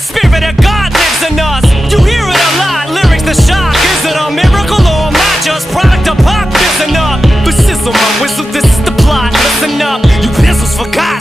spirit of God lives in us. You hear it a lot, lyrics the shock. Is it a miracle or am I just product of pop? Listen up, but sizzle my whistle, this is the plot. Listen up, you pistols forgot.